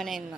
മോനെ ഇന്ന്.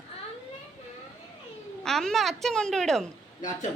അമ്മ അച്ഛൻ കൊണ്ടുവിടും.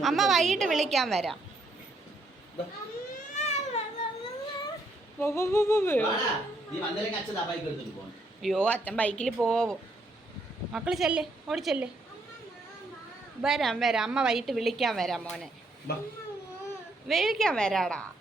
അമ്മ വൈകിട്ട് വിളിക്കാൻ വരാം. അയ്യോ അച്ഛൻ ബൈക്കിൽ പോവും. മക്കൾ ചെല്ലേ ഓടിച്ചെല്ലേ വരാം വരാം. അമ്മ വൈകിട്ട് വിളിക്കാൻ വരാം മോനെ. വിളിക്കാൻ വരാടാ.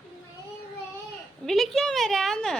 വിളിക്കാൻ വരാന്ന്.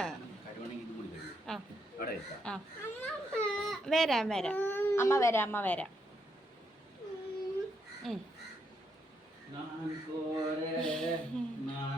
ആ. ആ. വരാം വരാം. അമ്മ വരാം അമ്മ വരാം.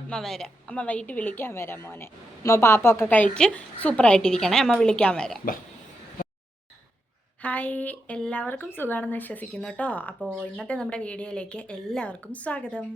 അമ്മ വരാം. അമ്മ വൈകിട്ട് വിളിക്കാൻ വരാം മോനെ. അമ്മ പാപ്പൊക്കെ കഴിച്ച് സൂപ്പറായിട്ടിരിക്കണേ. അമ്മ വിളിക്കാൻ വരാം. ഹായ്. എല്ലാവർക്കും സുഖമാണെന്ന് വിശ്വസിക്കുന്നു കേട്ടോ. അപ്പോൾ ഇന്നത്തെ നമ്മുടെ വീഡിയോയിലേക്ക് എല്ലാവർക്കും സ്വാഗതം.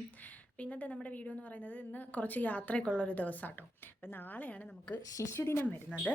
അപ്പോൾ ഇന്നത്തെ നമ്മുടെ വീഡിയോ എന്ന് പറയുന്നത് ഇന്ന് കുറച്ച് യാത്രയൊക്കെയുള്ള ഒരു ദിവസം കേട്ടോ അപ്പം നാളെയാണ് നമുക്ക് ശിശുദിനം വരുന്നത്.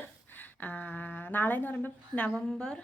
നാളെ എന്ന് പറയുമ്പം നവംബർ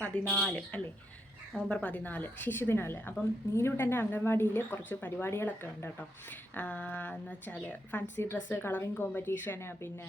പതിനാല് അല്ലേ? നവംബർ പതിനാല് ശിശുദിനമല്ലേ അപ്പം നീലൂട്ടന്റെ അംഗൻവാടിയിൽ കുറച്ച് പരിപാടികളൊക്കെ ഉണ്ട് കേട്ടോ. എന്ന് വെച്ചാൽ ഫാൻസി ഡ്രസ്സ് കളറിങ് കോമ്പറ്റീഷന് പിന്നെ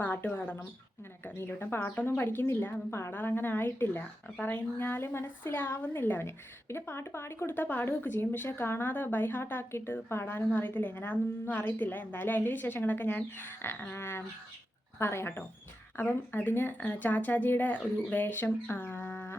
പാട്ട് പാടണം അങ്ങനെയൊക്കെ. നീലൂട്ടൻ പാട്ടൊന്നും പഠിക്കുന്നില്ല. അവൻ പാടാൻ അങ്ങനെ ആയിട്ടില്ല. പറഞ്ഞാൽ മനസ്സിലാവുന്നില്ല അവന്. പിന്നെ പാട്ട് പാടിക്കൊടുത്താൽ പാടുകയൊക്കെ ചെയ്യും. പക്ഷേ കാണാതെ ബൈ ഹാർട്ട് ആക്കിയിട്ട് പാടാനൊന്നും അറിയത്തില്ല. എങ്ങനെയാണെന്നൊന്നും അറിയത്തില്ല. എന്തായാലും അതിന്റെ വിശേഷങ്ങളൊക്കെ ഞാൻ ആ, ആ, പറയാം കേട്ടോ അപ്പം അതിന് ചാച്ചാജിയുടെ ഒരു വേഷം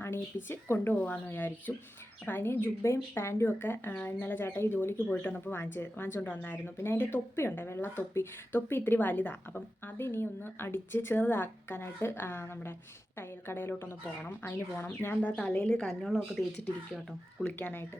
അണിയിപ്പിച്ച് കൊണ്ടുപോകാമെന്ന് വിചാരിച്ചു. അപ്പം അതിന് ജുബയും പാന്റും ഒക്കെ ഇന്നലെ ഇന്നലെ ഈ ജോലിക്ക് പോയിട്ട് വന്നപ്പോൾ വാങ്ങിച്ച് വാങ്ങിച്ചുകൊണ്ട് വന്നായിരുന്നു. പിന്നെ അതിന്റെ തൊപ്പിയുണ്ട് വെള്ള തൊപ്പി തൊപ്പി ഇത്തിരി വലുതാണ് അപ്പം അതിനി ഒന്ന് അടിച്ച് ചെറുതാക്കാനായിട്ട് നമ്മുടെ തയ്യൽ കടയിലോട്ടൊന്ന് പോകണം അതിന് പോകണം ഞാൻ എന്താ തലയിൽ കഞ്ഞോളമൊക്കെ തേച്ചിട്ടിരിക്കും കേട്ടോ കുളിക്കാനായിട്ട്.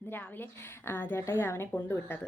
ഇന്ന് രാവിലെ ചേട്ടായി അവനെ കൊണ്ടുവിട്ടത്.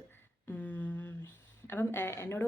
അപ്പം എന്നോട്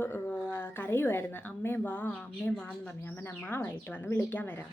കരയുമായിരുന്നു അമ്മയും വാ അമ്മയും വാ എന്ന് പറഞ്ഞു. അമ്മ വൈകിട്ട് വന്ന് വിളിക്കാൻ വരാം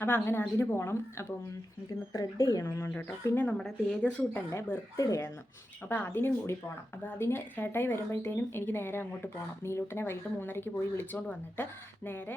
അപ്പം അങ്ങനെ അതിന് പോകണം അപ്പം എനിക്കൊന്ന് ത്രെഡ് ചെയ്യണമെന്നുണ്ട് കേട്ടോ. പിന്നെ നമ്മുടെ തേജസൂട്ടന്റെ ബർത്ത്ഡേ ആണ് അപ്പോൾ അതിനും കൂടി പോകണം അപ്പോൾ അതിന് ചേട്ടായി വരുമ്പോഴത്തേനും എനിക്ക് നേരെ അങ്ങോട്ട് പോകണം നീലൂട്ടനെ വൈകിട്ട് മൂന്നരയ്ക്ക് പോയി വിളിച്ചുകൊണ്ട് വന്നിട്ട് നേരെ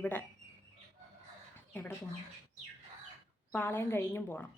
ഇവിടെ എവിടെ പോകണം പാളയം കഴിഞ്ഞും പോകണം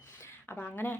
അപ്പോൾ അങ്ങനെ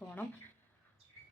പോകണം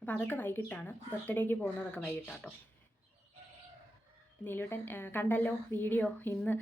അപ്പോൾ അതൊക്കെ വൈകിട്ടാണ്. ബർത്ത്ഡേക്ക് പോകുന്നതൊക്കെ വൈകിട്ടാട്ടോ. നീലൂട്ടൻ കണ്ടല്ലോ വീഡിയോ ഇന്ന്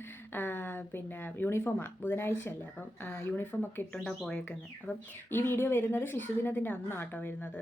പിന്നെ യൂണിഫോമാണ് ബുധനാഴ്ച അല്ലേ? അപ്പം യൂണിഫോം ഒക്കെ ഇട്ടുകൊണ്ടാണ് പോയേക്കുന്നത് അപ്പം ഈ വീഡിയോ വരുന്നത് ശിശുദിനത്തിന്റെ അന്നാട്ടോ വരുന്നത്.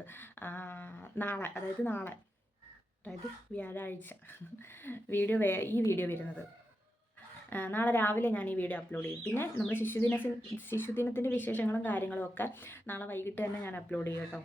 നാളെ അതായത് നാളെ അതായത് വ്യാഴാഴ്ച. വീഡിയോ ഈ വീഡിയോ വരുന്നത്. നാളെ രാവിലെ ഞാൻ ഈ വീഡിയോ അപ്ലോഡ് ചെയ്യും. പിന്നെ നമ്മൾ ശിശുദിന ശിശുദിനത്തിന്റെ വിശേഷങ്ങളും കാര്യങ്ങളും ഒക്കെ നാളെ വൈകിട്ട് തന്നെ ഞാൻ അപ്ലോഡ് ചെയ്യും കേട്ടോ.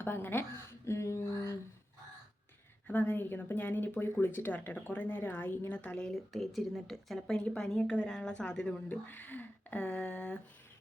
അപ്പം അങ്ങനെ ഉം, അപ്പം അങ്ങനെ ഇരിക്കുന്നു. അപ്പം ഞാനിനി പോയി കുളിച്ചിട്ട് വരട്ടെ കുറേ നേരം ആയി ഇങ്ങനെ തലയിൽ തേച്ചിരുന്നിട്ട് ചിലപ്പോൾ എനിക്ക് പനിയൊക്കെ വരാനുള്ള സാധ്യത ഉണ്ട്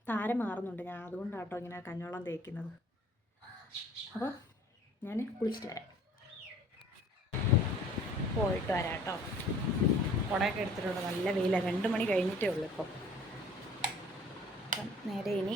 താരം മാറുന്നുണ്ട്. ഞാൻ അതുകൊണ്ടാട്ടോ ഇങ്ങനെ കഞ്ഞോളം തേക്കുന്നത്. അപ്പോൾ ഞാൻ കുളിച്ചിട്ട് വരാം. പോയിട്ട് വരാം കേട്ടോ കുടയൊക്കെ എടുത്തിട്ടുണ്ട്. നല്ല വെയിലാണ് രണ്ട് മണി കഴിഞ്ഞിട്ടേ ഉള്ളൂ ഇപ്പോൾ അപ്പം നേരെ ഇനി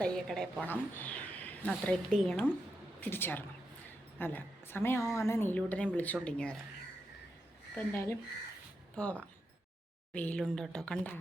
തയ്യക്കടയിൽ പോകണം ത്രെഡ് ചെയ്യണം. തിരിച്ചിറങ്ങണം അല്ല സമയമാവാന്നെ നീലൂട്ടനെയും വിളിച്ചുകൊണ്ടിങ്ങനെ വരാം അപ്പം എന്തായാലും പോവാം. വെയിലുണ്ട് കേട്ടോ കണ്ടോ?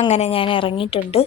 അങ്ങനെ ഞാൻ ഇറങ്ങിയിട്ടുണ്ട്.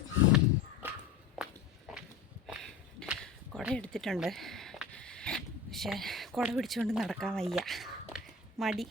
കുട എടുത്തിട്ടുണ്ട്. പക്ഷേ കുട പിടിച്ചുകൊണ്ട് നടക്കാൻ വയ്യ. മടി.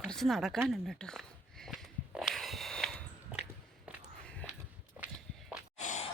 കുറച്ച് നടക്കാനുണ്ട് കേട്ടോ.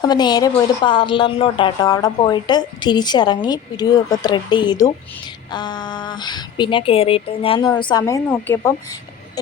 അപ്പോൾ നേരെ പോയിട്ട് പാർലറിലോട്ടാട്ടോ. അവിടെ പോയിട്ട് തിരിച്ചിറങ്ങി പിരിവൊക്കെ ത്രെഡ് ചെയ്തു. പിന്നെ കയറിയിട്ട് ഞാൻ സമയം നോക്കിയപ്പം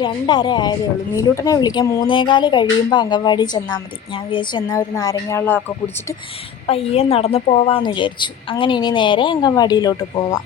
രണ്ടര ആയതേ ഉള്ളൂ. നീലൂട്ടനെ വിളിക്കാൻ മൂന്നേകാൽ കഴിയുമ്പോൾ അംഗൻവാടി ചെന്നാൽ മതി. ഞാൻ വിചാരിച്ചു എന്നാൽ ഒരു നാരങ്ങാവെള്ളമൊക്കെ കുടിച്ചിട്ട് പയ്യെ നടന്ന് പോവാമെന്ന് വിചാരിച്ചു. അങ്ങനെ ഇനി നേരെ അംഗൻവാടിയിലോട്ട് പോവാം.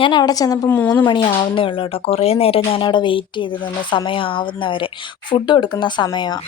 ഞാൻ അവിടെ ചെന്നപ്പോൾ മൂന്ന് മണി ആവുന്നേ ഉള്ളൂ കേട്ടോ. കുറേ നേരം ഞാൻ അവിടെ വെയിറ്റ് ചെയ്ത് നിന്ന് സമയം ആവുന്നവരെ. ഫുഡ് കൊടുക്കുന്ന സമയമാണ്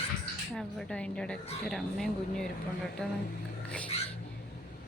അവിടെ അതിന്റെ ഇടയ്ക്ക് ഒരു അമ്മയും കുഞ്ഞും ഇരിപ്പുണ്ട് കേട്ടോ.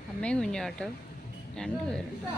അമ്മയും കുഞ്ഞും കേട്ടോ രണ്ടുപേരുണ്ട്.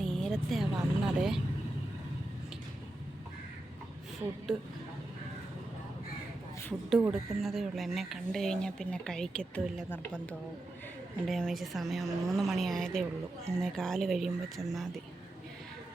നേരത്തെ വന്നതേ. ഫുഡ്. ഫുഡ് കൊടുക്കുന്നതേ ഉള്ളൂ. എന്നെ കണ്ടു കഴിഞ്ഞാൽ പിന്നെ കഴിക്കത്തുമില്ല നിർബന്ധമാവും എന്റെ അമ്മച്ചി സമയം മൂന്ന് മണിയായതേ ഉള്ളൂ. മൂന്നേ കാൽ കഴിയുമ്പോൾ ചെന്നാൽ മതി.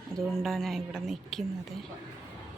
അതുകൊണ്ടാണ് ഞാൻ ഇവിടെ നിൽക്കുന്നത്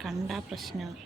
കണ്ട പ്രശ്നമാണ്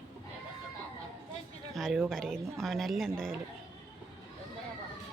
ആരോ കരയുന്നു. അവനല്ല എന്തായാലും.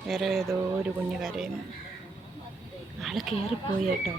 വേറെ ഏതോ ഒരു കുഞ്ഞ് കരയുന്നു. ആൾ കയറിപ്പോയി കേട്ടോ.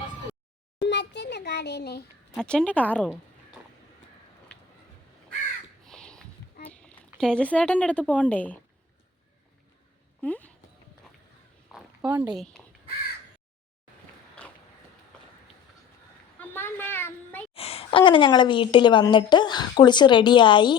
അച്ഛന്റെ കാറോ? തേജസ്സേട്ടന്റെ അടുത്ത് പോണ്ടേ? പോണ്ടേ? അങ്ങനെ ഞങ്ങൾ വീട്ടിൽ വന്നിട്ട് കുളിച്ച് റെഡിയായി.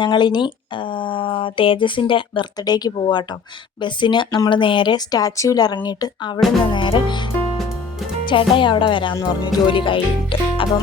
ഞങ്ങളിനി തേജസിന്റെ ബർത്ത്ഡേക്ക് പോവാട്ടോ. ബസ്സിന് നമ്മൾ നേരെ സ്റ്റാച്യൂവിൽ ഇറങ്ങിയിട്ട് അവിടെ നിന്ന് നേരെ ചേട്ടായി അവിടെ വരാമെന്ന് പറഞ്ഞു ജോലി കഴിഞ്ഞിട്ട്. അപ്പം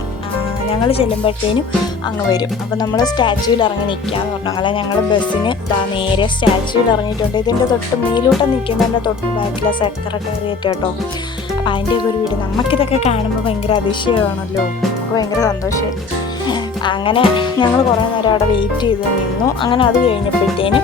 ഞങ്ങൾ ചെല്ലുമ്പോഴത്തേനും അങ്ങ് വരും. അപ്പോൾ നമ്മൾ സ്റ്റാച്യൂവിൽ ഇറങ്ങി നിൽക്കാമെന്ന് പറഞ്ഞു. അങ്ങനെ ഞങ്ങൾ ബസ്സിന് ഇതാ നേരെ സ്റ്റാച്യൂവിൽ ഇറങ്ങിയിട്ടുണ്ട്. ഇതിന്റെ തൊട്ട് മേലോട്ട് നിൽക്കുന്നതിന്റെ തൊട്ട് ബാക്കിലെ സെക്രട്ടേറിയറ്റ് കേട്ടോ. അപ്പം അതിന്റെയൊക്കെ ഒരു വീട്. നമുക്കിതൊക്കെ കാണുമ്പോൾ ഭയങ്കര അതിശയമാണല്ലോ. നമുക്ക് ഭയങ്കര സന്തോഷമായിരുന്നു അങ്ങനെ ഞങ്ങൾ കുറേ നേരം അവിടെ വെയിറ്റ് ചെയ്ത് നിന്നു. അങ്ങനെ അത് കഴിഞ്ഞപ്പോഴത്തേനും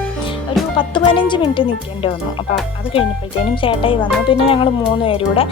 പത്ത് പതിനഞ്ച് മിനിറ്റ് നിൽക്കേണ്ടി വന്നു. അപ്പോൾ അത് കഴിഞ്ഞപ്പോഴത്തേനും ചേട്ടായി വന്നു. പിന്നെ ഞങ്ങൾ മൂന്ന് പേരൂടെ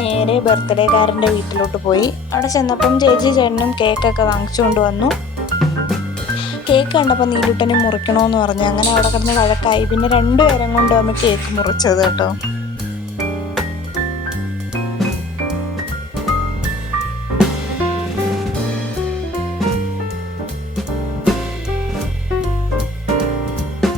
നേരെ ബർത്ത്ഡേക്കാരന്റെ വീട്ടിലോട്ട് പോയി. അവിടെ ചെന്നപ്പം ചേച്ചി ചേട്ടനും കേക്കൊക്കെ വാങ്ങിച്ചുകൊണ്ട് വന്നു. കേക്ക് കണ്ടപ്പോൾ നീലുട്ടനെ മുറിക്കണമെന്ന് പറഞ്ഞു. അങ്ങനെ അവിടെ കിടന്ന് വഴക്കായി. പിന്നെ രണ്ടുപേരും കൊണ്ട് വന്ന് കേക്ക് മുറിച്ചത് കേട്ടോ.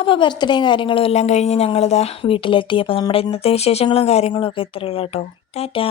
അപ്പോൾ ബർത്ത്ഡേയും കാര്യങ്ങളും എല്ലാം കഴിഞ്ഞ് ഞങ്ങളിതാ വീട്ടിലെത്തി അപ്പോൾ നമ്മുടെ ഇന്നത്തെ വിശേഷങ്ങളും കാര്യങ്ങളും ഒക്കെ ഇത്രയുള്ളൂ കേട്ടോ. ടാറ്റാ.